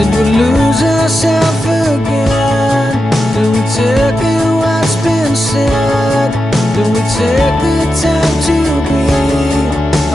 Did we lose ourselves again? Do we take in what's been said? Do we take the time to be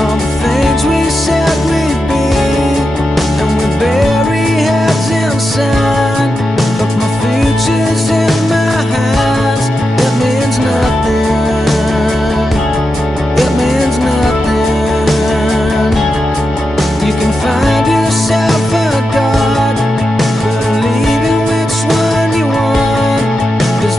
all the things we said we'd be? And we bury heads in sand, but my future's in my hands.